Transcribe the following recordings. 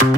Get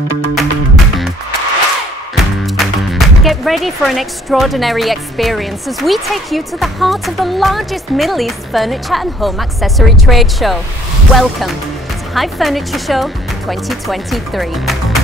ready for an extraordinary experience as we take you to the heart of the largest Middle East furniture and home accessory trade show. Welcome to Hive Furniture Show 2023.